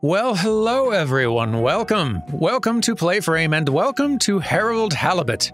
Well, hello everyone. Welcome. Welcome to Playframe and welcome to Harold Halibut.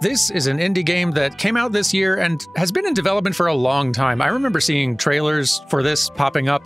This is an indie game that came out this year and has been in development for a long time. I remember seeing trailers for this popping up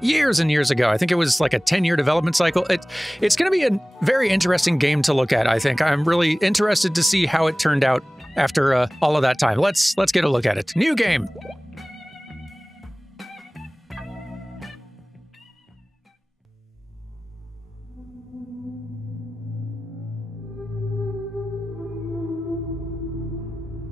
years and years ago. I think it was like a 10-year development cycle. It, it's going to be a very interesting game to look at, I think. I'm really interested to see how it turned out after uh, all of that time. Let's let's get a look at it. New game.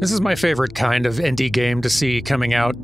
This is my favorite kind of indie game to see coming out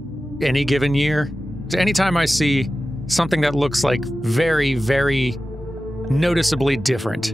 any given year. Anytime I see something that looks like very, very noticeably different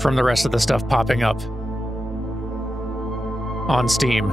from the rest of the stuff popping up on Steam.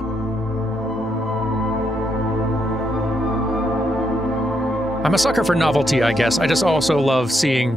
I'm a sucker for novelty, I guess. I just also love seeing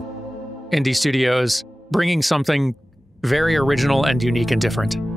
indie studios bringing something very original and unique and different.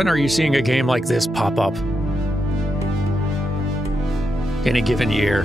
Often are you seeing a game like this pop up in a given year?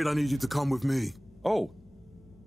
Afraid I need you to come with me. Oh,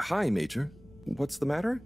hi, Major. What's the matter?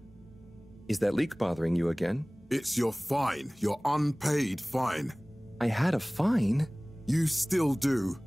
Is that leak bothering you again? It's your fine, your unpaid fine. I had a fine. You still do.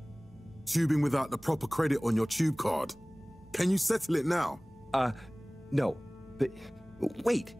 Tubing without the proper credit on your tube card. Can you settle it now? Uh, no. But wait,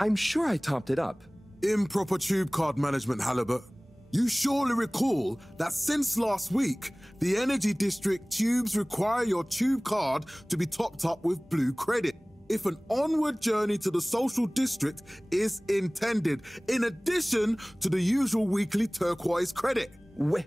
I'm sure I topped it up. Improper tube card management, Halibut. You surely recall that since last week, the Energy District tubes require your tube card to be topped up with blue credit. If an onward journey to the social district is intended, in addition to the usual weekly turquoise credit. Wait,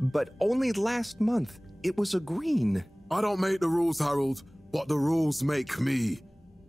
but only last month it was a green. I don't make the rules, Harold, but the rules make me.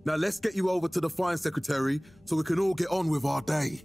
Now let's get you over to the fine secretary so we can all get on with our day.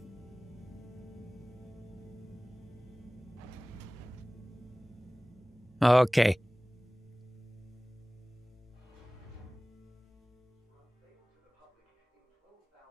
Okay.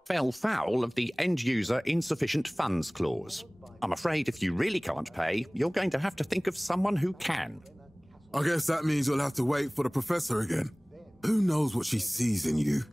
fell foul of the end user insufficient funds clause. I'm afraid if you really can't pay, you're going to have to think of someone who can. I guess that means you'll have to wait for the professor again. Who knows what she sees in you?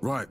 Right,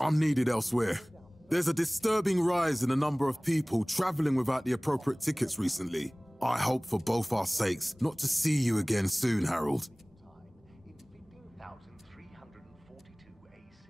I'm needed elsewhere. There's a disturbing rise in the number of people traveling without the appropriate tickets recently. I hope for both our sakes not to see you again soon, Harold.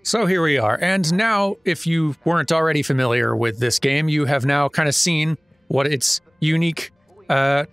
So here we are. And now, if you weren't already familiar with this game, you have now kind of seen what its unique uh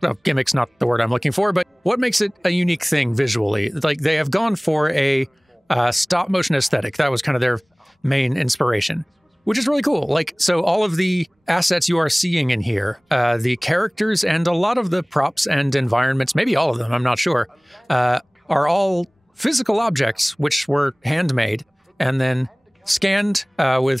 well, gimmick's not the word I'm looking for, but what makes it a unique thing visually? Like they have gone for a uh, stop motion aesthetic. That was kind of their main inspiration, which is really cool. Like, so all of the assets you are seeing in here, uh, the characters and a lot of the props and environments, maybe all of them, I'm not sure, uh, are all physical objects which were handmade and then scanned uh, with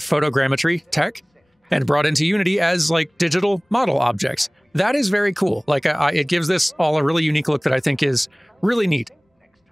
photogrammetry tech and brought into Unity as like digital model objects. That is very cool. Like, I, it gives this all a really unique look that I think is really neat.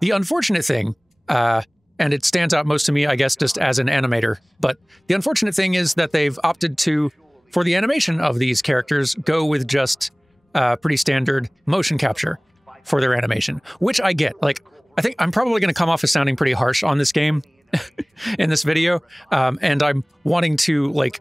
The unfortunate thing, uh, and it stands out most to me, I guess, just as an animator, but the unfortunate thing is that they've opted to, for the animation of these characters, go with just uh, pretty standard motion capture for their animation, which I get. Like, I think I'm probably going to come off as sounding pretty harsh on this game in this video, um, and I'm wanting to like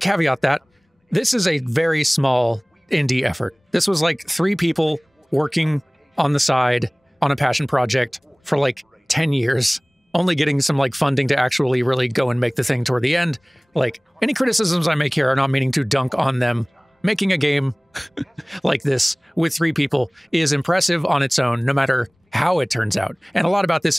caveat that this is a very small indie effort. This was like three people working on the side on a passion project for like 10 years, only getting some like funding to actually really go and make the thing toward the end. Like any criticisms I make here are not meaning to dunk on them. Making a game like this with three people is impressive on its own, no matter how it turns out. And a lot about this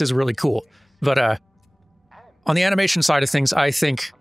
is really cool. But uh, on the animation side of things, I think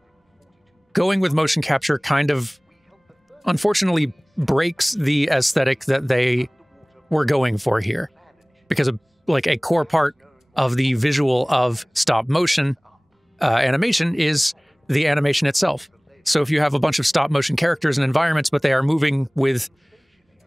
going with motion capture kind of unfortunately breaks the aesthetic that they were going for here because of like a core part of the visual of stop motion uh, animation is the animation itself. So if you have a bunch of stop motion characters and environments, but they are moving with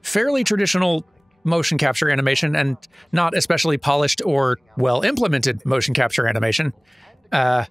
fairly traditional motion capture animation and not especially polished or well implemented motion capture animation, uh,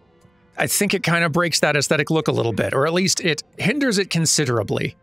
I think it kind of breaks that aesthetic look a little bit, or at least it hinders it considerably,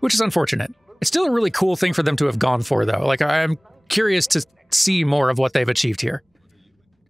which is unfortunate. It's still a really cool thing for them to have gone for, though. Like, I'm curious to see more of what they've achieved here.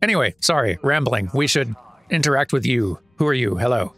Anyway, sorry, rambling. We should interact with you. Who are you? Hello.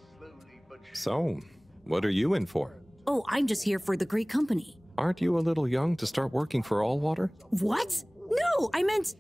So, what are you in for? Oh, I'm just here for the great company. Aren't you a little young to start working for Allwater? What? No, I meant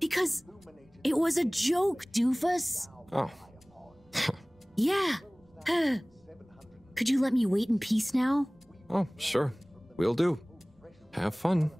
because it was a joke, doofus. Oh, Yeah. Could you let me wait in peace now? oh, sure. We'll do. Have fun.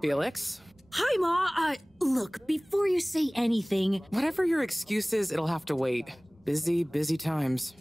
Felix, Hi, Ma. Uh, look, before you say anything, whatever your excuse is, it'll have to wait. Busy, busy times.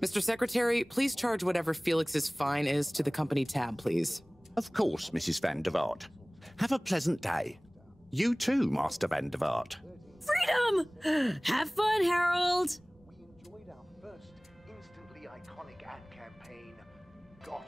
Mr. Secretary, please charge whatever Felix's fine is to the company tab, please. Of course, Mrs. Van der Vaart. Have a pleasant day. You too, Master Van der Vaart. freedom! Have fun, Harold! We enjoyed our first instantly iconic ad campaign, Got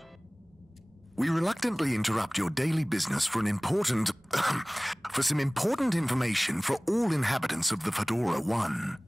We reluctantly interrupt your daily business for an important. for some important information for all inhabitants of the Fedora 1.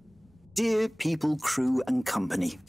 Dear people, crew, and company,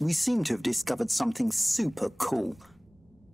we seem to have discovered something super cool.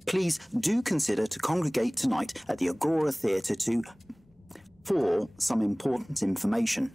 Please do consider to congregate tonight at the Agora Theatre to. for some important information.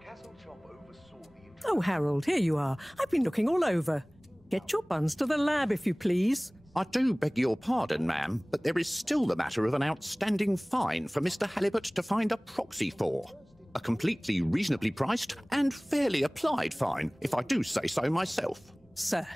Castlechop oversaw the Oh, Harold, here you are. I've been looking all over. Get your buns to the lab, if you please. I do beg your pardon, ma'am, but there is still the matter of an outstanding fine for Mr. Halibut to find a proxy for. A completely reasonably priced and fairly applied fine, if I do say so myself. Sir,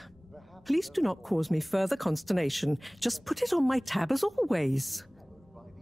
please do not cause me further consternation. Just put it on my tab as always.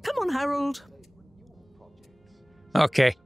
Come on, Harold. Okay.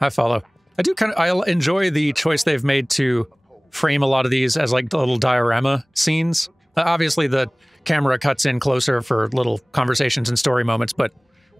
I follow. I do kind of I enjoy the choice they've made to frame a lot of these as like little diorama scenes. Uh, obviously, the camera cuts in closer for little conversations and story moments, but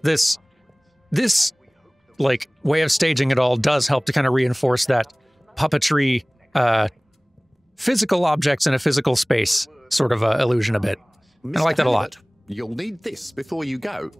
this this like way of staging it all does help to kind of reinforce that puppetry, uh, physical objects in a physical space sort of uh, illusion a bit. And I like that a lot. You'll need this before you go.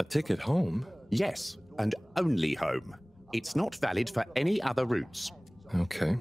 A ticket home? Yes, and only home. It's not valid for any other routes. Okay.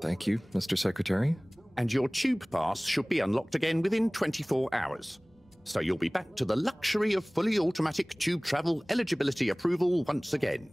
Thank you, Mr. Secretary. And your tube pass should be unlocked again within 24 hours. So you'll be back to the luxury of fully automatic tube travel eligibility approval once again.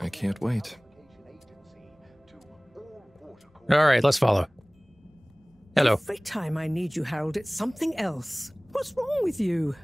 I can't wait. All right, let's follow. Hello. Every time I need you, Harold, it's something else. What's wrong with you?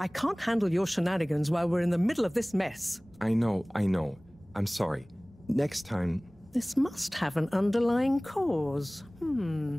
I can't handle your shenanigans while we're in the middle of this mess. I know, I know. I'm sorry. Next time, This must have an underlying cause. Hmm.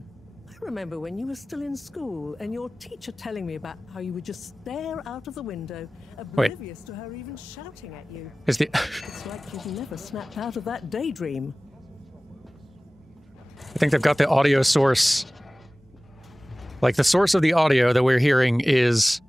I remember when you were still in school and your teacher telling me about how you would just stare out of the window, Wait. oblivious to her even shouting at you. Is the It's like you've never snapped out of that daydream. I think they've got the audio source. Like the source of the audio that we're hearing is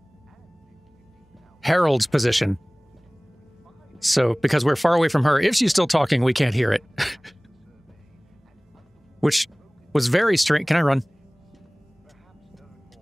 Harold's position. So, because we're far away from her, if she's still talking, we can't hear it. Which was very strange. Can I run?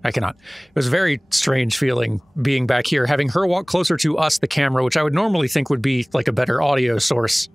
I cannot. It was a very strange feeling being back here, having her walk closer to us, the camera, which I would normally think would be like a better audio source,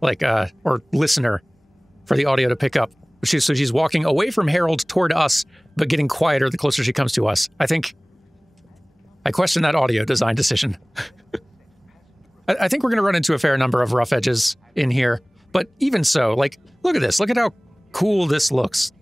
like uh, or listener for the audio to pick up. She's, so she's walking away from Harold toward us, but getting quieter the closer she comes to us. I think I question that audio design decision. I, think we're going to run into a fair number of rough edges in here, but even so, like, look at this. Look at how cool this looks.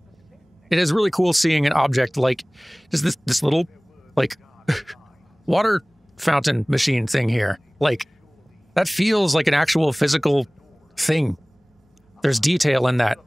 It is really cool seeing an object like just this this little like water fountain machine thing here. Like that feels like an actual physical thing. There's detail in that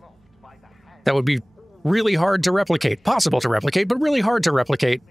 that would be really hard to replicate, possible to replicate, but really hard to replicate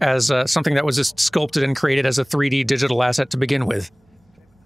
as uh, something that was just sculpted and created as a 3D digital asset to begin with.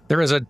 There is a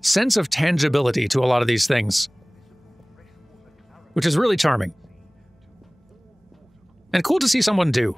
sense of tangibility to a lot of these things, which is really charming. And cool to see someone do.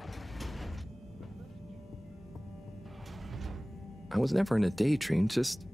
I was never in a daydream, just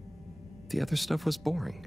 the other stuff was boring.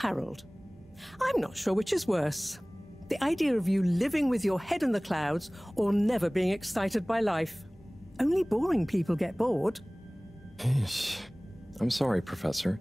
Harold, I'm not sure which is worse. The idea of you living with your head in the clouds or never being excited by life. Only boring people get bored. I'm sorry, Professor.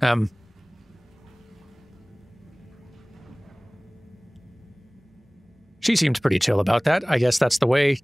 Um, she seemed pretty chill about that. I guess that's the way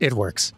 it works.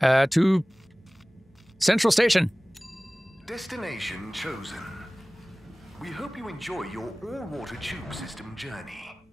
Uh, to Central Station. Destination chosen. We hope you enjoy your all-water tube system journey.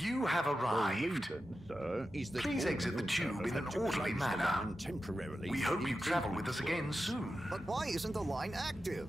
You have arrived. sir. Please exit the tube in an orderly manner. We hope you travel with us again soon. But why isn't the line active?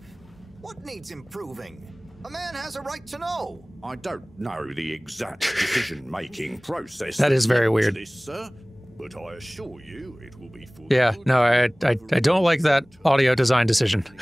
What needs improving? A man has a right to know. I don't know the exact decision-making process. That is very weird. This, sir, but I assure you it will be full Yeah, no, I, I, I don't like that audio design decision.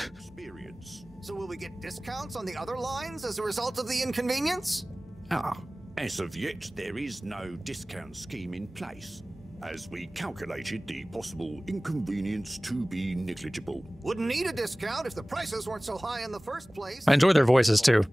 So will we get discounts on the other lines as a result of the inconvenience? Ah, as of yet, there is no discount scheme in place, as we calculated the possible inconvenience to be negligible. Wouldn't need a discount if the prices weren't so high in the first place. I enjoy their voices too.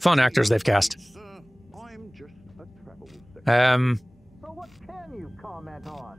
Fun actors they've cast. Um, What can you comment on?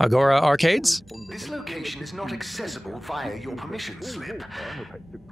Agora Arcades? This location is not accessible via your permission slip.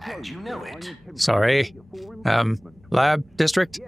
And you know it. Sorry. Um, Lab District?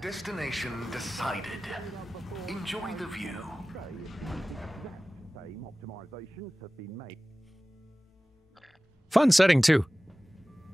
Destination decided. Enjoy the view. Fun setting too.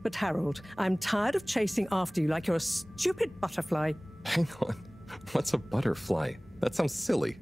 But Harold, I'm tired of chasing after you like you're a stupid butterfly. Hang on. What's a butterfly? That sounds silly.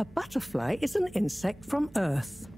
A butterfly is an insect from Earth.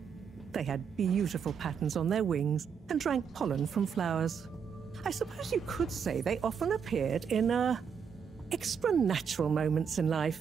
They had beautiful patterns on their wings and drank pollen from flowers. I suppose you could say they often appeared in uh, extra natural moments in life.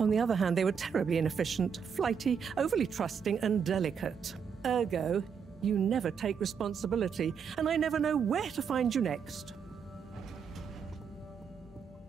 On the other hand, they were terribly inefficient, flighty, overly trusting, and delicate. Ergo, you never take responsibility, and I never know where to find you next.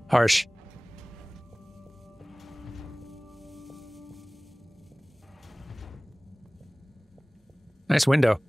Harsh. Nice window.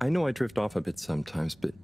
I know I drift off a bit sometimes, but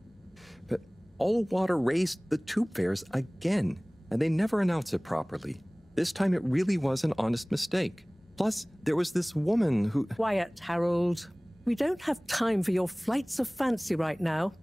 but all water raised the tube fares again, and they never announce it properly. This time it really was an honest mistake. Plus, there was this woman who Quiet, Harold. We don't have time for your flights of fancy right now.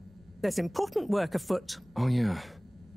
There's important work afoot. Oh yeah.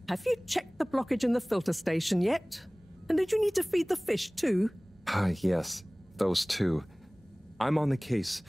Have you checked the blockage in the filter station yet? And did you need to feed the fish too? Ah, yes. Those two. I'm on the case.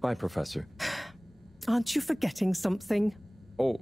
Bye, Professor. Aren't you forgetting something? Oh,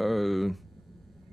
uh,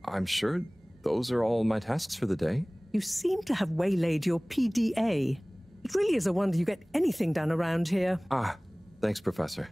I'm sure those are all my tasks for the day. You seem to have waylaid your PDA. It really is a wonder you get anything done around here. Ah, thanks, Professor.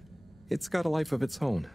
It's got a life of its own.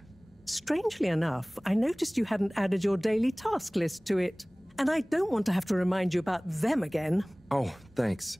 Strangely enough, I noticed you hadn't added your daily task list to it. And I don't want to have to remind you about them again. Oh, thanks.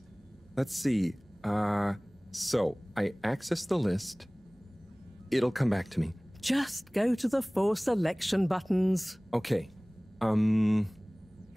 Let's see. Uh, so I access the list. It'll come back to me. Just go to the four selection buttons. Okay. Um,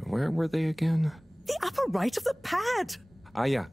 where were they again? The upper right of the pad. Ah, yeah.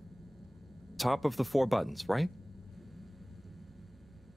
Top of the four buttons, right?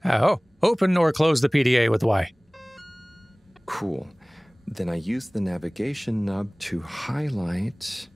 Oh, open or close the PDA with Y. Cool. Then I use the navigation nub to highlight.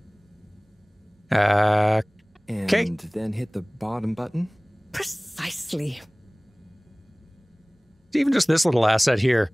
Uh, and 'kay. then hit the bottom button. Precisely. even just this little asset here,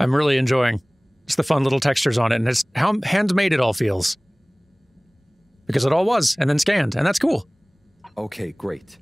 I'm really enjoying. Just the fun little textures on it, and it's how handmade it all feels. Because it all was, and then scanned, and that's cool. Okay, great.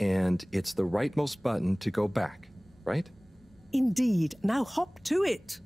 And it's the rightmost button to go back, right? Indeed. Now hop to it.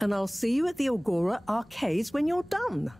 And I'll see you at the Agora arcades when you're done.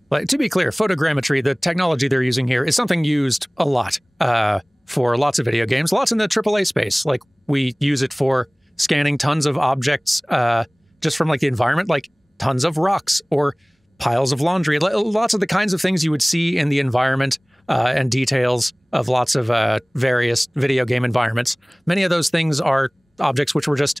Like to be clear, photogrammetry, the technology they're using here, is something used a lot uh, for lots of video games, lots in the AAA space. Like we use it for scanning tons of objects uh, just from like the environment, like tons of rocks or piles of laundry, Lo- lots of the kinds of things you would see in the environment uh, and details of lots of uh, various video game environments. Many of those things are objects which were just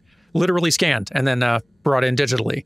literally scanned and then uh, brought in digitally.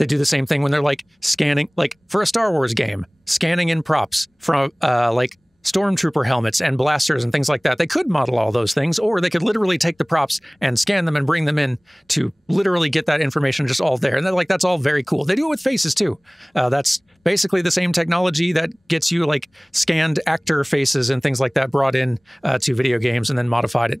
They do the same thing when they're like scanning, like for a Star Wars game, scanning in props from uh, like stormtrooper helmets and blasters and things like that. They could model all those things, or they could literally take the props and scan them and bring them in to literally get that information just all there. And they're like, that's all very cool. They do it with faces too. Uh, that's basically the same technology that gets you like scanned actor faces and things like that brought in uh, to video games and then modified it.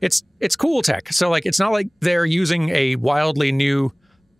It's it's cool tech. So like, it's not like they're using a wildly new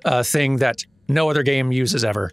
uh, thing that no other game uses ever.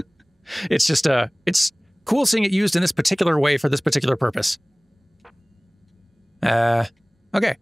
it's just uh, it's cool seeing it used in this particular way for this particular purpose. Uh, okay.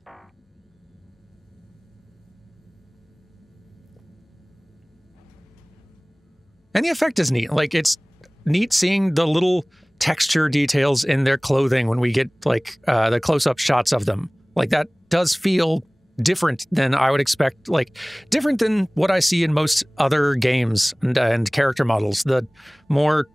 And the effect is neat. Like it's neat seeing the little texture details in their clothing when we get like uh, the close-up shots of them. Like that does feel different than I would expect. Like different than what I see in most other games and, and character models. The more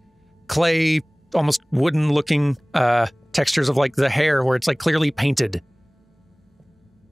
clay, almost wooden-looking uh, textures of like the hair, where it's like clearly painted.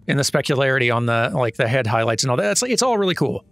In the specularity on the like the head highlights and all that, it's it's all really cool.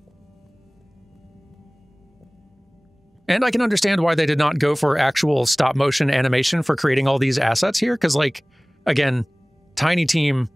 And I can understand why they did not go for actual stop motion animation for creating all these assets here. Because, like, again, Tiny Team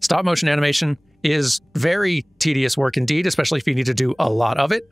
stop motion animation is very tedious work indeed, especially if you need to do a lot of it.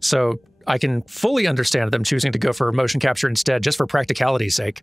So I can fully understand them choosing to go for motion capture instead, just for practicality's sake.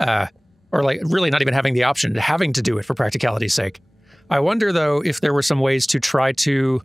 Uh, or, like, really not even having the option, having to do it for practicality's sake. I wonder, though, if there were some ways to try to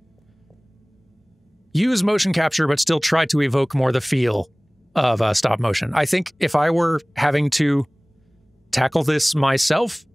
use motion capture, but still try to evoke more the feel of uh, stop motion. I think if I were having to tackle this myself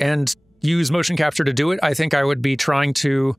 and use motion capture to do it, I think I would be trying to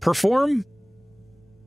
perform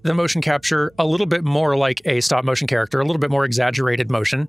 the motion capture a little bit more like a stop motion character, a little bit more exaggerated motion,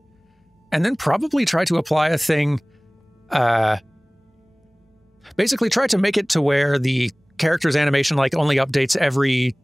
and then probably try to apply a thing. Uh, basically, try to make it to where the character's animation like only updates every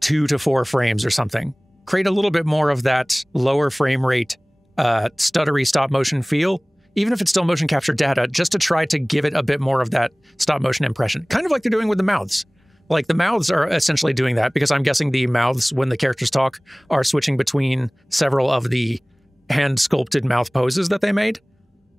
two to four frames or something. Create a little bit more of that lower frame rate, uh, stuttery stop motion feel, even if it's still motion capture data, just to try to give it a bit more of that stop motion impression. Kind of like they're doing with the mouths. Like the mouths are essentially doing that because I'm guessing the mouths, when the characters talk, are switching between several of the hand sculpted mouth poses that they made.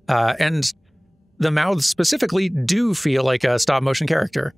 Uh, and the mouths specifically do feel like a stop motion character.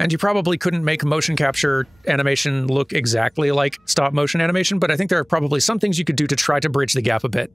And you probably couldn't make motion capture animation look exactly like stop motion animation, but I think there are probably some things you could do to try to bridge the gap a bit.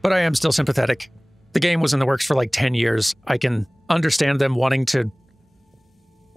But I am still sympathetic. The game was in the works for like 10 years. I can understand them wanting to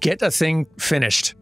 get a thing finished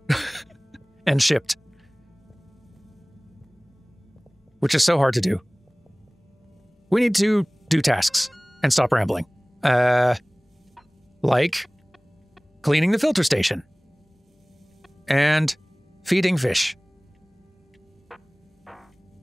and shipped, which is so hard to do. We need to do tasks and stop rambling. Uh, like cleaning the filter station and feeding fish.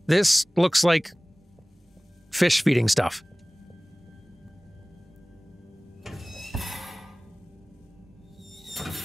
This looks like fish feeding stuff.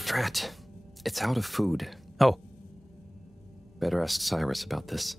Drat. It's out of food. Oh. Better ask Cyrus about this.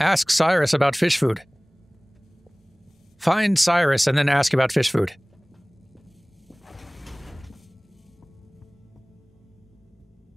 Ask Cyrus about fish food. Find Cyrus and then ask about fish food.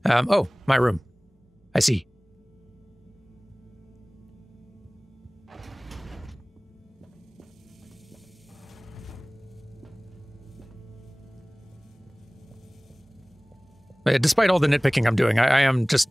Um, oh, my room. I see. Uh, Despite all the nitpicking I'm doing, I, I am just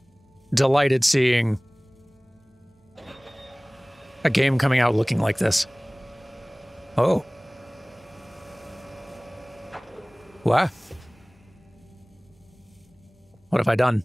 delighted seeing a game coming out looking like this. Oh. What? What have I done?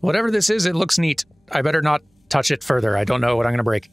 Whatever this is, it looks neat. I better not touch it further. I don't know what I'm going to break.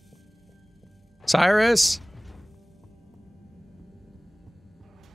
Cyrus?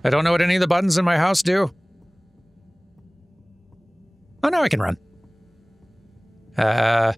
I don't know what any of the buttons in my house do. Oh, now I can run. Uh,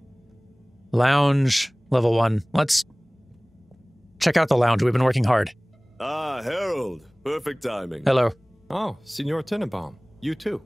lounge, level one. Let's check out the lounge. We've been working hard. Ah, Harold. Perfect timing. Hello. Oh, Senor Tenenbaum. You too.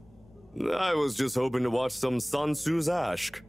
I was just hoping to watch some Sonsuz Aşk.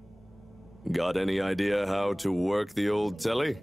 Got any idea how to work the old telly?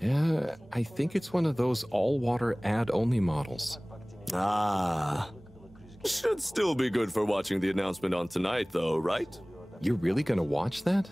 Yeah, I think it's one of those all-water ad-only models. Ah. Should still be good for watching the announcement on tonight, though, right? You're really gonna watch that?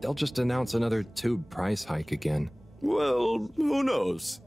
They'll just announce another tube price hike again. Well, who knows?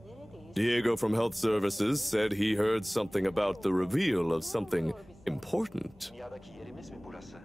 Diego from Health Services said he heard something about the reveal of something important. Dünyadaki yerimiz mi burası?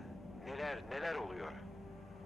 Neler neler oluyor?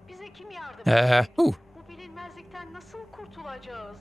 Bize kim yardım Uh, ooh, Bu bilinmezlikten nasıl kurtulacağız?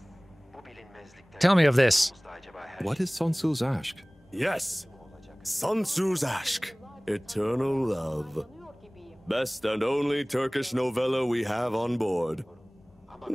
Bu bilinmezlikten tell me of this. What is Sun ask? Yes, Sonsuz Aşk, Eternal Love. Best and only Turkish novella we have on board.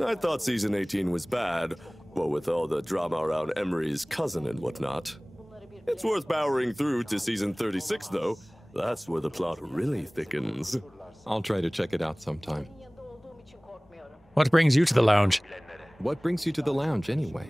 I thought season 18 was bad, what with all the drama around Emery's cousin and whatnot. It's worth powering through to season 36, though. That's where the plot really thickens. I'll try to check it out sometime. Yanında olduğum için korkmuyorum. What brings you to the lounge? What brings you to the lounge anyway?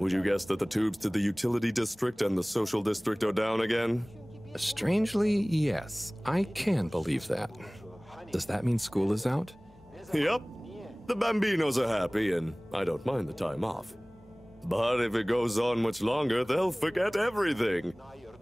Would you guess that the tubes to the utility district and the social district are down again? Strangely, yes. I can believe that. Does that mean school is out? Yep. The Bambinos are happy, and I don't mind the time off. But if it goes on much longer, they'll forget everything.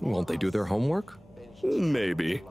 Won't they do their homework? Maybe.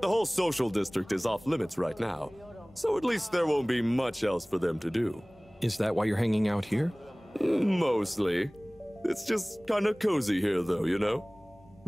The whole social district is off limits right now, so at least there won't be much else for them to do. Is that why you're hanging out here? Mostly. It's just kind of cozy here, though, you know?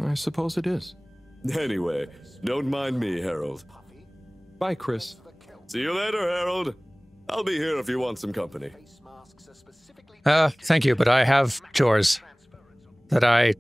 I suppose it is. Anyway, don't mind me, Harold. Bye, Chris. See you later, Harold. I'll be here if you want some company. Uh, thank you, but I have chores that I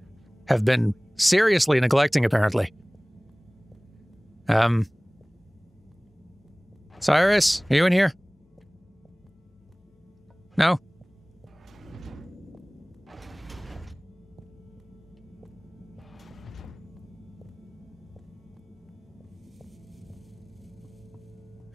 have been seriously neglecting, apparently. Um, Cyrus, are you in here? No?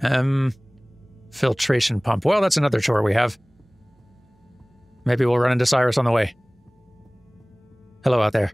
Um, filtration pump. Well, that's another chore we have. Maybe we'll run into Cyrus on the way. Hello out there.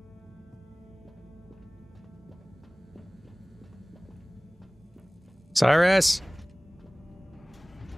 Cyrus?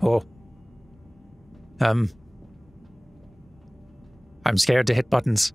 Oh. Um. I'm scared to hit buttons.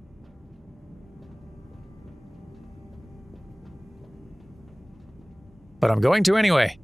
But I'm going to anyway.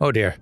Oh dear.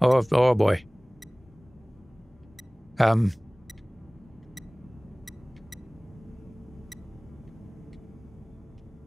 Oh, oh boy. Um.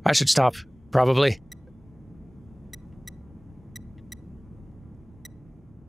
I should stop, probably.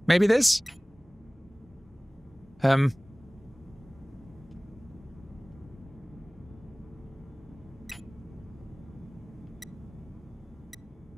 Maybe this? Um.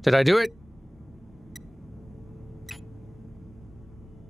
Did I do it?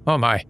Oh my.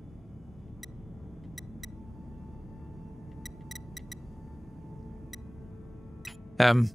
Um.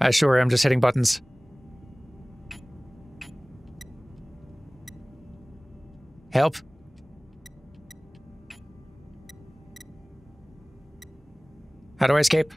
I sure am just hitting buttons. Help. How do I escape?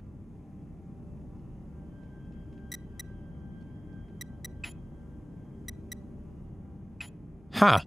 Huh.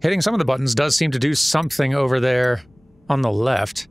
Hitting some of the buttons does seem to do something over there on the left.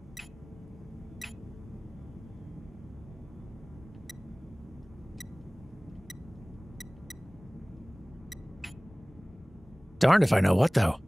Darned if I know what, though.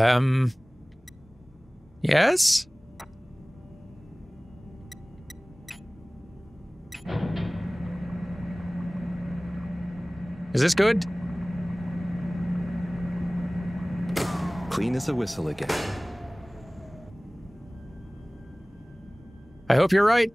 Um. Yes? Is this good? Clean as a whistle again. I hope you're right.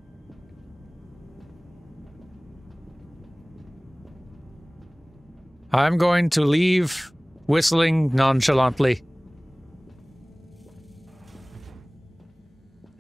I'm going to leave whistling nonchalantly.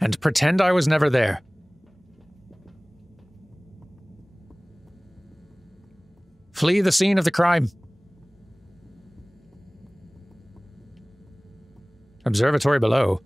And pretend I was never there. Flee the scene of the crime. Observatory below.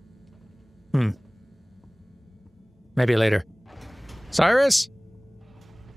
Hmm. Maybe later. Cyrus?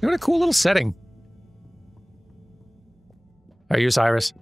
You What a cool little setting. Are you Cyrus?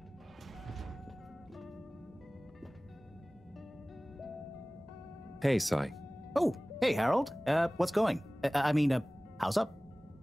Hey, Sai. Oh, hey, Harold. Uh, what's going? Uh, I mean, uh, how's up?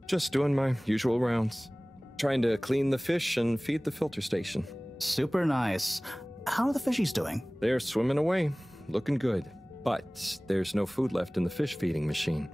Just doing my usual rounds. Trying to clean the fish and feed the filter station. Super nice. How are the fishies doing? They're swimming away, looking good. But there's no food left in the fish feeding machine.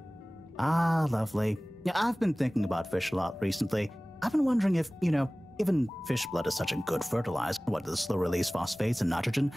Ah, lovely. Yeah, I've been thinking about fish a lot recently. I've been wondering if, you know, given fish blood is such a good fertilizer, what does the slow release phosphates and nitrogen,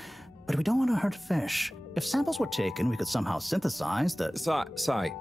but we don't want to hurt fish. If samples were taken, we could somehow synthesize the. Sai, Sai,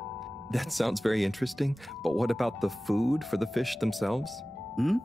that sounds very interesting, but what about the food for the fish themselves? Hmm?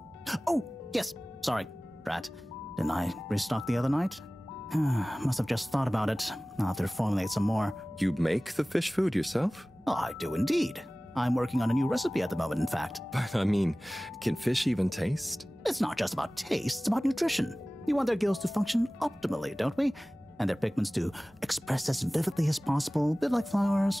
Oh, yes. Sorry, Brad. Didn't I restock the other night? Must have just thought about it. I'll have to formulate some more. You make the fish food yourself? I do indeed. I'm working on a new recipe at the moment, in fact. But I mean, can fish even taste? It's not just about taste, it's about nutrition. We want their gills to function optimally, don't we? And their pigments to express as vividly as possible, a bit like flowers.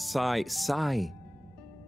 Sai, Sai.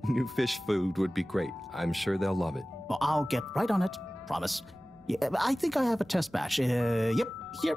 New fish food would be great. I'm sure they'll love it. Well, I'll get right on it. Promise. Yeah, I think I have a test batch. Uh, yep, here.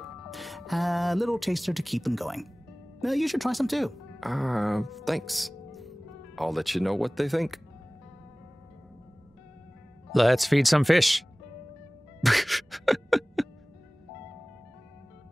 A little taster to keep them going. Uh, you should try some too. Uh, thanks. I'll let you know what they think. Let's feed some fish.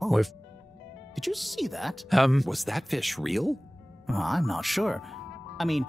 oh, We've, did you see that? um, Was that fish real? Uh, I'm not sure. I mean,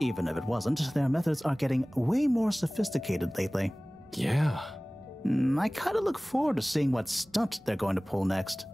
even if it wasn't, their methods are getting way more sophisticated lately. Yeah, Mm, I kind of look forward to seeing what stunt they're going to pull next.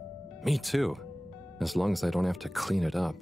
me too. As long as I don't have to clean it up.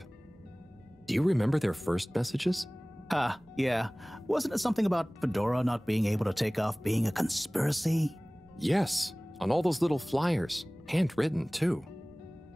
Do you remember their first messages? Ah, yeah. Wasn't it something about Fedora not being able to take off being a conspiracy? Yes, on all those little flyers, handwritten too.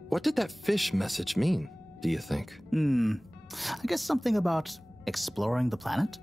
What did that fish message mean, do you think? Hmm. I guess something about exploring the planet?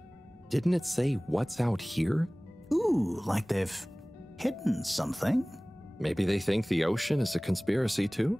Didn't it say what's out here? Ooh, like they've hidden something? Maybe they think the ocean is a conspiracy too?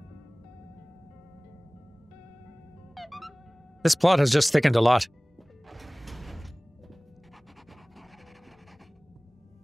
this plot has just thickened a lot.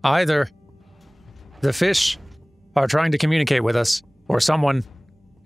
Either the fish are trying to communicate with us, or someone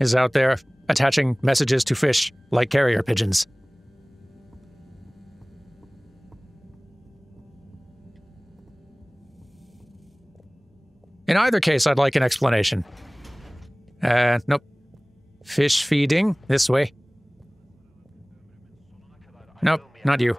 is out there attaching messages to fish like carrier pigeons. In either case, I'd like an explanation. Uh, nope. Fish feeding this way. Nope, not you.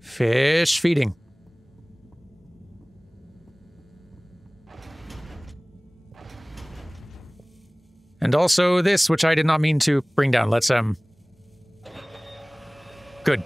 Fish feeding. And also this, which I did not mean to bring down. Let's, um. Good.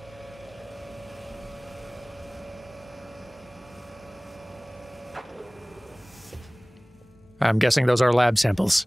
I'm guessing those are lab samples.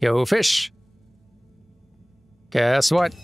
Yo, fish. Guess what?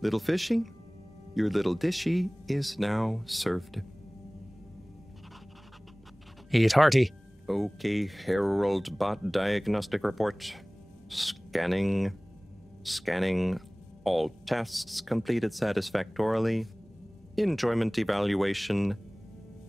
Little fishy, your little dishy is now served. Eat hearty. Okay, Harold bot diagnostic report. Scanning. Scanning. All tasks completed satisfactorily. Enjoyment evaluation.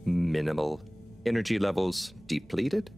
Minimal. Energy levels depleted.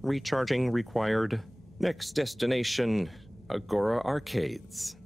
Recharging required. Next destination Agora Arcades.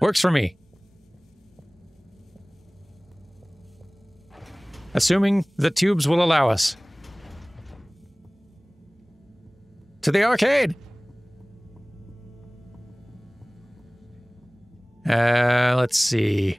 Works for me. Assuming the tubes will allow us. To the arcade! Uh, let's see.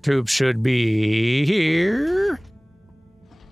Tube should be here.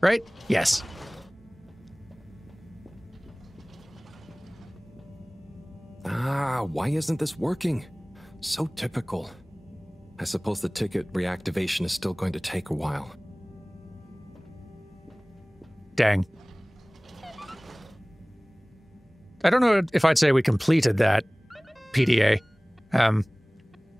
Right? Yes. Ah, why isn't this working? So typical. I suppose the ticket reactivation is still going to take a while. Dang. I don't know if I'd say we completed that PDA. Um,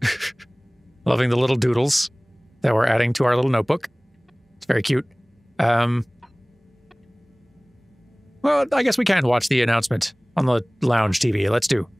loving the little doodles that we're adding to our little notebook. It's very cute. Um, well, I guess we can watch the announcement on the lounge TV. Let's do.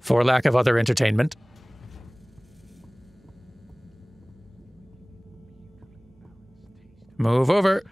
For lack of other entertainment. Move over.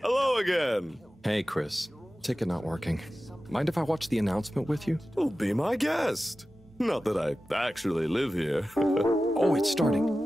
Hello again. Hey, Chris. Ticket not working. Mind if I watch the announcement with you? Oh, be my guest. Not that I actually live here. oh, it's starting.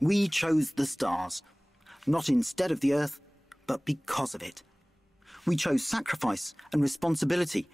We chose the stars, not instead of the Earth, but because of it. We chose sacrifice and responsibility.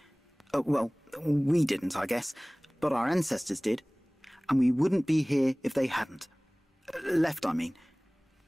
Uh, well, we didn't, I guess, but our ancestors did, and we wouldn't be here if they hadn't. Left, I mean.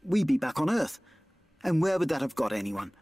We'd be back on Earth, and where would that have got anyone?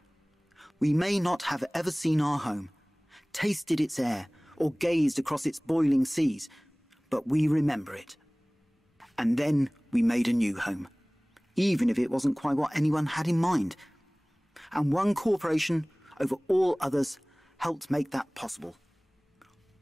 We may not have ever seen our home, tasted its air, or gazed across its boiling seas, but we remember it. And then we made a new home, even if it wasn't quite what anyone had in mind. And one corporation over all others helped make that possible.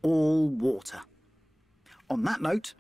All water. On that note,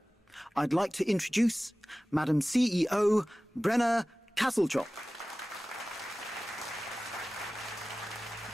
I'd like to introduce Madam CEO Brenna Castletop.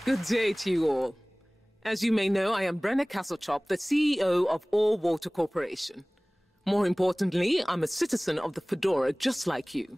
Good day to you all. As you may know, I am Brenna Castletop, the CEO of All Water Corporation. More importantly, I'm a citizen of the Fedora just like you.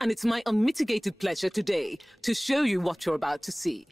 And it's my unmitigated pleasure today to show you what you're about to see.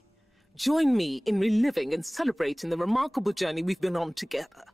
Join me in reliving and celebrating the remarkable journey we've been on together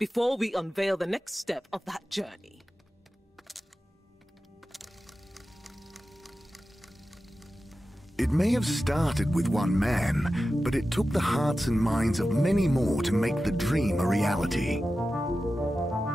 before we unveil the next step of that journey. It may have started with one man, but it took the hearts and minds of many more to make the dream a reality.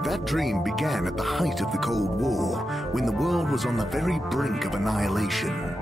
That dream began at the height of the Cold War, when the world was on the very brink of annihilation.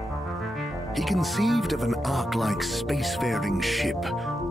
He conceived of an Ark-like spacefaring ship,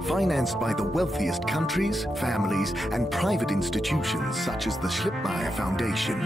financed by the wealthiest countries, families, and private institutions such as the Schlipmeyer Foundation,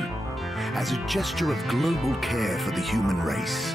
as a gesture of global care for the human race.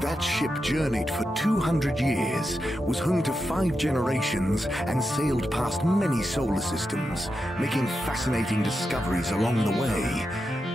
That ship journeyed for 200 years, was home to five generations, and sailed past many solar systems, making fascinating discoveries along the way,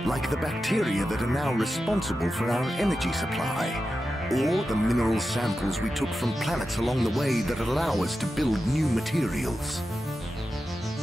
like the bacteria that are now responsible for our energy supply, or the mineral samples we took from planets along the way that allow us to build new materials.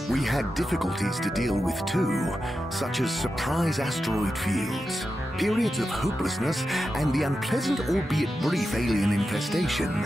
We had difficulties to deal with too, such as surprise asteroid fields, periods of hopelessness, and the unpleasant albeit brief alien infestation.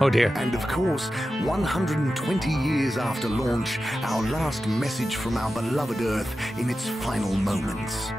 Oh dear. And of course, 120 years after launch, our last message from our beloved Earth in its final moments.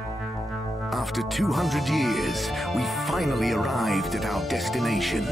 After 200 years, we finally arrived at our destination,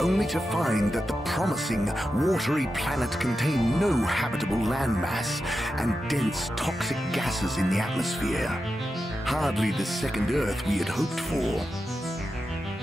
only to find that the promising, watery planet contained no habitable landmass and dense toxic gases in the atmosphere. Hardly the second Earth we had hoped for.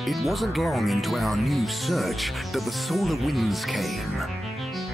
It wasn't long into our new search that the solar winds came.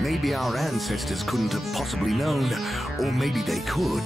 Maybe our ancestors couldn't have possibly known, or maybe they could.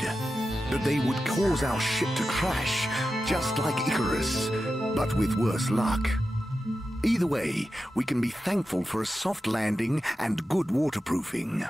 That they would cause our ship to crash, just like Icarus, but with worse luck. Either way, we can be thankful for a soft landing and good waterproofing.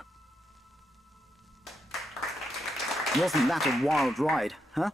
Wasn't that a wild ride, huh?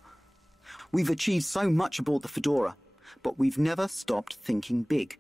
We've achieved so much aboard the Fedora, but we've never stopped thinking big.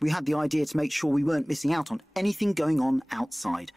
We had the idea to make sure we weren't missing out on anything going on outside.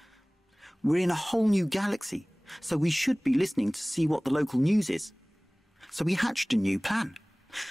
We're in a whole new galaxy, so we should be listening to see what the local news is. So we hatched a new plan.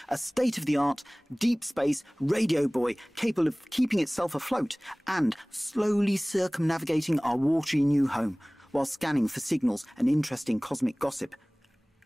A state of the art, deep space radio buoy capable of keeping itself afloat and slowly circumnavigating our watery new home while scanning for signals and interesting cosmic gossip.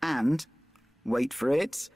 And, wait for it,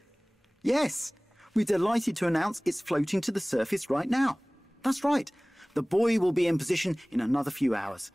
yes, we're delighted to announce it's floating to the surface right now. That's right, the buoy will be in position in another few hours.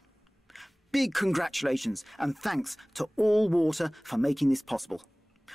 Big congratulations and thanks to All Water for making this possible.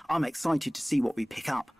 I'm excited to see what we pick up.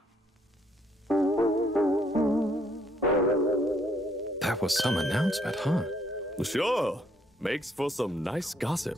That was some announcement, huh? Sure. Makes for some nice gossip.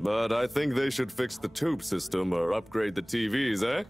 But I think they should fix the tube system or upgrade the TVs, eh?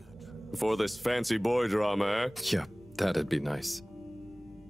For this fancy buoy drama, eh? Yeah, that'd be nice.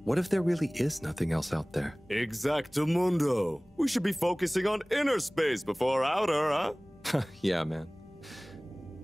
What if there really is nothing else out there? Exactamundo. We should be focusing on inner space before outer, huh? yeah, man.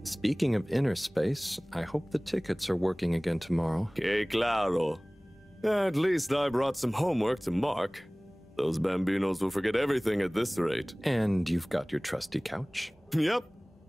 Speaking of inner space, I hope the tickets are working again tomorrow. Que claro. At least I brought some homework to mark. Those bambinos will forget everything at this rate. And you've got your trusty couch. Yep.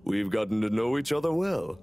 We've gotten to know each other well.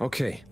Okay.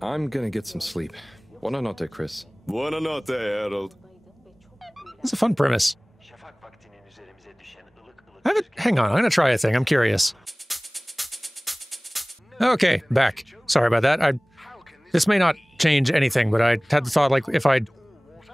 I'm gonna get some sleep. Buona notte, Chris. Buona notte, Harold. It's a fun premise. Hang on, I'm gonna try a thing. I'm curious. Okay, back. Sorry about that. I this may not change anything, but I had the thought like if I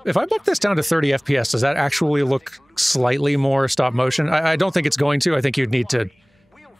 if I book this down to 30 FPS, does that actually look slightly more stop motion? I, I don't think it's going to. I think you'd need to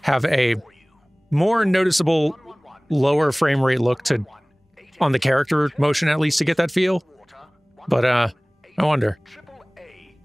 have a more noticeable lower frame rate look to on the character motion at least to get that feel. But uh I wonder.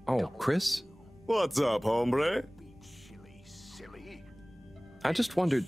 Oh, Chris? What's up, hombre? I just wondered,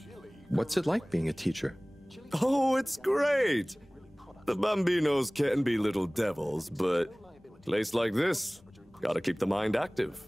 what's it like being a teacher? Oh, it's great! The bambinos can be little devils, but place like this, gotta keep the mind active.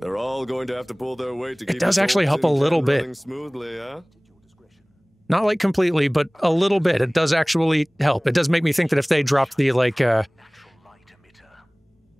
They're all going to have to pull their weight to It keep does actually help a little bit. Smoothly, huh? Not like completely, but a little bit. It does actually help. It does make me think that if they dropped the like uh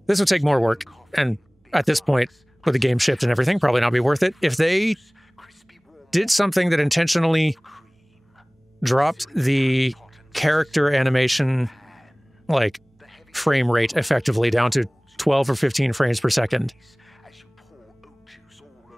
this would take more work and at this point with the game shipped and everything probably not be worth it. If they did something that intentionally dropped the character animation like frame rate effectively down to 12 or 15 frames per second.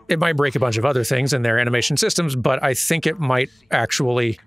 It might break a bunch of other things in their animation systems, but I think it might actually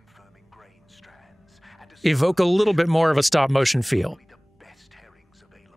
evoke a little bit more of a stop motion feel.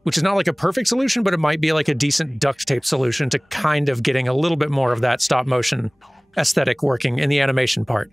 Which is not like a perfect solution, but it might be like a decent duct tape solution to kind of getting a little bit more of that stop motion aesthetic working in the animation part.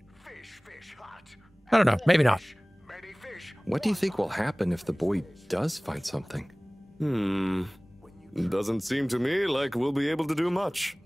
I don't know, maybe not. What do you think will happen if the boy does find something? Hmm. Doesn't seem to me like we'll be able to do much.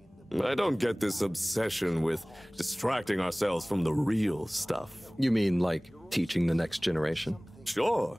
I don't get this obsession with distracting ourselves from the real stuff. You mean like teaching the next generation? Sure.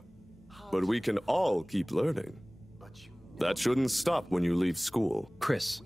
But we can all keep learning. That shouldn't stop when you leave school. Chris.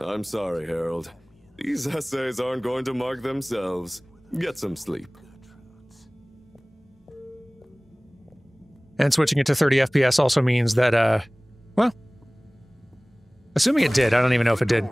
I'm sorry, Harold. These essays aren't going to mark themselves. Get some sleep. And switching it to 30 FPS also means that, uh, well, assuming it did, I don't even know if it did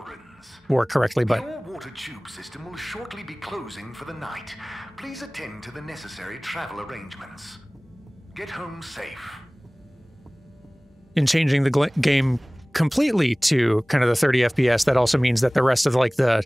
work correctly, but Your water tube system will shortly be closing for the night. Please attend to the necessary travel arrangements. Get home safe. In changing the gl- game completely to kind of the 30 FPS, that also means that the rest of like the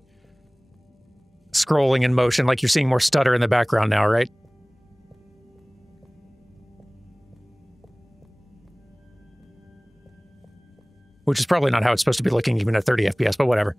scrolling and motion, like you're seeing more stutter in the background now, right? Which is probably not how it's supposed to be looking even at 30 FPS, but whatever.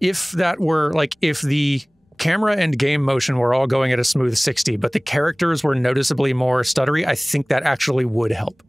If that were like if the camera and game motion were all going at a smooth 60, but the characters were noticeably more stuttery, I think that actually would help.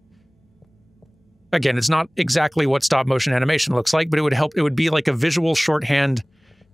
Again, it's not exactly what stop motion animation looks like, but it would help. It would be like a visual shorthand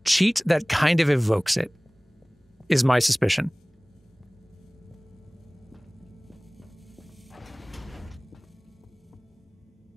cheat that kind of evokes it. is my suspicion.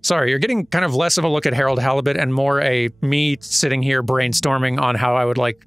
Sorry, you're getting kind of less of a look at Harold Halibut and more a me sitting here brainstorming on how I would like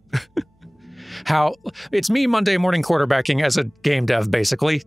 how it's me Monday morning quarterbacking as a game dev, basically,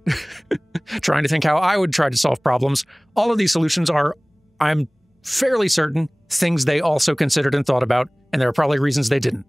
trying to think how I would try to solve problems. All of these solutions are, I'm fairly certain, things they also considered and thought about, and there are probably reasons they didn't.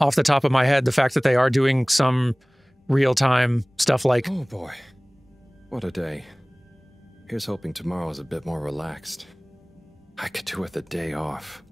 Off the top of my head, the fact that they are doing some real time stuff like. Oh boy. What a day. Here's hoping tomorrow is a bit more relaxed. I could do with a day off.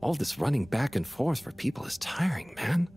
All this running back and forth for people is tiring, man.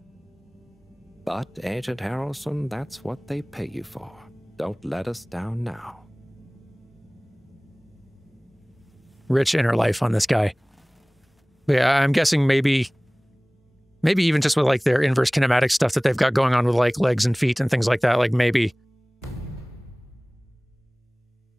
But, Agent Harrelson, that's what they pay you for. Don't let us down now. Rich inner life on this guy. Yeah, I'm guessing maybe maybe even just with like their inverse kinematic stuff that they've got going on with like legs and feet and things like that, like maybe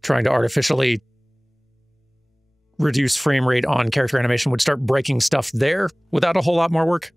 trying to artificially reduce frame rate on character animation would start breaking stuff there without a whole lot more work.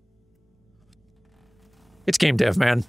It's game dev, man.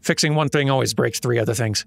Fixing one thing always breaks three other things.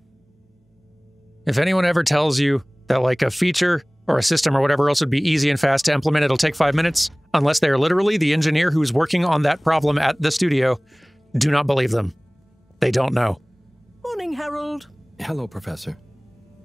If anyone ever tells you that like a feature or a system or whatever else would be easy and fast to implement, it'll take five minutes, unless they are literally the engineer who's working on that problem at the studio, do not believe them. They don't know. Morning, Harold. Hello, Professor.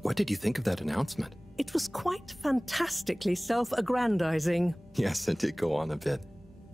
What did you think of that announcement? It was quite fantastically self aggrandizing. Yes, it did go on a bit.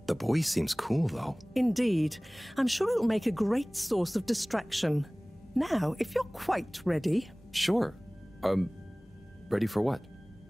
The boy seems cool, though. Indeed. I'm sure it'll make a great source of distraction. Now, if you're quite ready. Sure. Um, ready for what?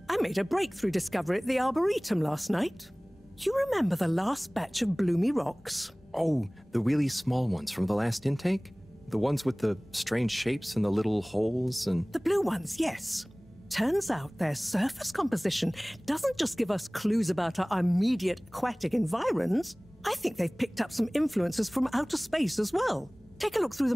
I made a breakthrough discovery at the Arboretum last night. You remember the last batch of bloomy rocks? Oh, the really small ones from the last intake? The ones with the strange shapes and the little holes and. The blue ones, yes. Turns out their surface composition doesn't just give us clues about our immediate aquatic environs. I think they've picked up some influences from outer space as well. Take a look through the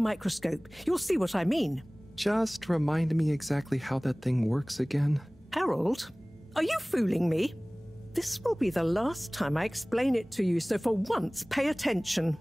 microscope. You'll see what I mean. Just remind me exactly how that thing works again. Harold, are you fooling me? This will be the last time I explain it to you, so for once, pay attention.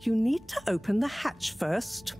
You need to open the hatch first.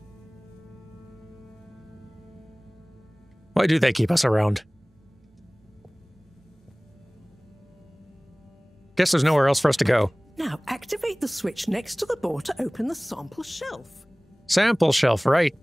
Why do they keep us around? Guess there's nowhere else for us to go. Now, activate the switch next to the board to open the sample shelf. Sample shelf, right.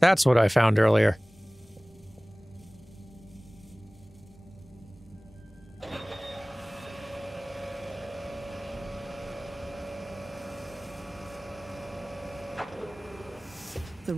That's what I found earlier.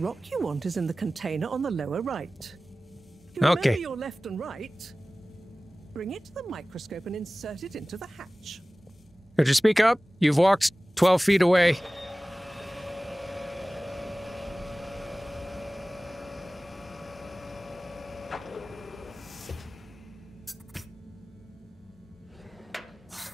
Rock you want is in the container on the lower right. You remember Okay. your left and right? Bring it to the microscope and insert it into the hatch. Could you speak up? You've walked 12 feet away.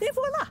Et voila!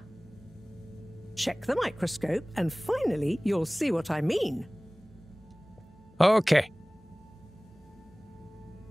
Check the microscope, and finally, you'll see what I mean. Okay.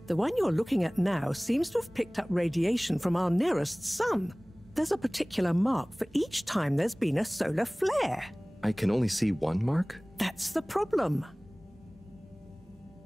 The one you're looking at now seems to have picked up radiation from our nearest sun. There's a particular mark for each time there's been a solar flare. I can only see one mark? That's the problem.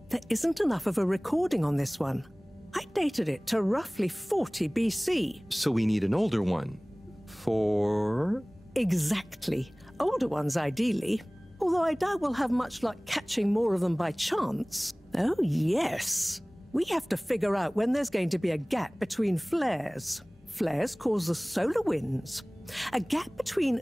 There isn't enough of a recording on this one. I dated it to roughly 40 BC. So we need an older one. For. Exactly. Older ones, ideally. Although I doubt we'll have much luck catching more of them by chance. Oh, yes. We have to figure out when there's going to be a gap between flares. Flares cause the solar winds. A gap between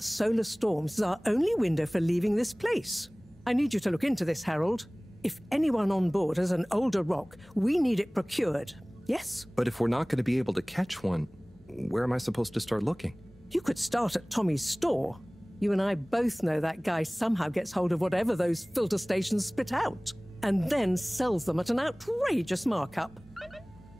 solar storms is our only window for leaving this place. I need you to look into this, Harold. If anyone on board has an older rock, we need it procured. Yes? But if we're not going to be able to catch one, where am I supposed to start looking? You could start at Tommy's store. You and I both know that guy somehow gets hold of whatever those filter stations spit out and then sells them at an outrageous markup.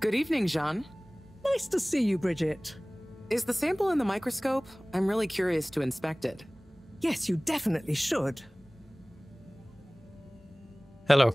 Good evening, Jean. Nice to see you, Bridget. Is the sample in the microscope? I'm really curious to inspect it. Yes, you definitely should. Hello.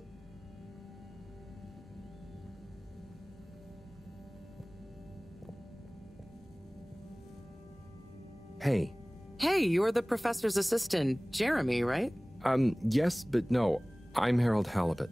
Hey, Hey, you're the professor's assistant, Jeremy, right? Um, yes, but no. I'm Harold Halibut.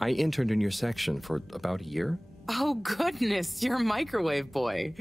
I interned in your section for about a year. Oh, goodness, you're microwave boy.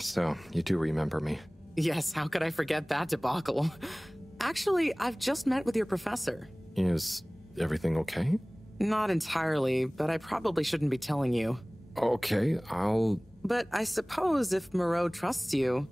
So, you do remember me. Yes, how could I forget that debacle? Actually, I've just met with your professor. Is everything okay? Not entirely, but I probably shouldn't be telling you. Okay, I'll. But I suppose if Mareaux trusts you,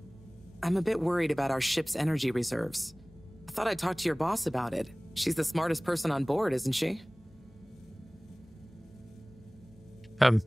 I'm a bit worried about our ship's energy reserves. I thought I'd talk to your boss about it. She's the smartest person on board, isn't she? Um,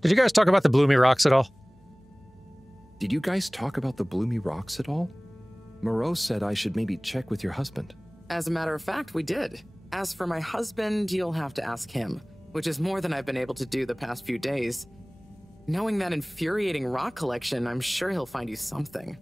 did you guys talk about the Bloomy Rocks at all? Did you guys talk about the Bloomy Rocks at all? Mareaux said I should maybe check with your husband. As a matter of fact, we did. As for my husband, you'll have to ask him, which is more than I've been able to do the past few days. Knowing that infuriating rock collection, I'm sure he'll find you something.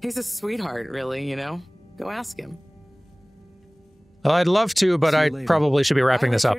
He's a sweetheart, really, you know? Go ask him. Well, I'd love to, but I later. probably should be wrapping Bye, this up.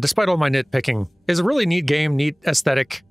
Despite all my nitpicking, is a really neat game, neat aesthetic.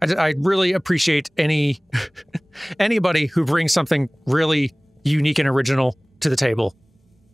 I, I really appreciate any anybody who brings something really unique and original to the table,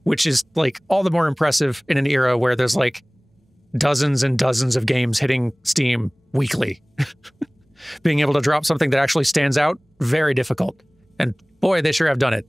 which is like all the more impressive in an era where there's like dozens and dozens of games hitting Steam weekly. Being able to drop something that actually stands out, very difficult. And boy, they sure have done it.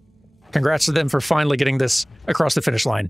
Congrats to them for finally getting this across the finish line.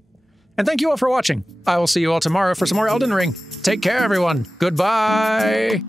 And thank you all for watching. I will see you all tomorrow for some more Elden Ring. Take care, everyone. Goodbye.